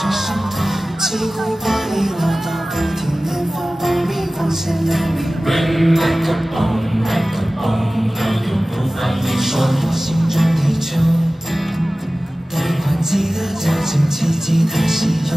是伤痛，几乎把你拉到不停念风暴迷光线亮明。Ring like a bomb, like a bomb，还有不发一说。心中地球，带宽记的交情，奇迹太稀有。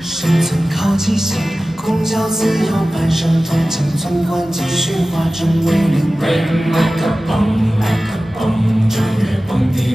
生存靠极限，空交自由，攀升同情，纵观继续化成为零。Ring like a bomb, like a bomb，正月蹦迪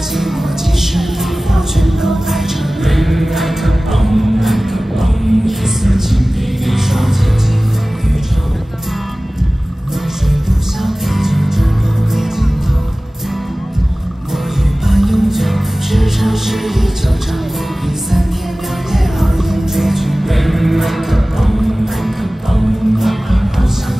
寂寞，即使萤火全都排成。Ring like a bomb, like a bomb，一丝金碧一双接近宇宙，流水不消啤酒，战斗没尽头。魔芋般永久，是城市依旧长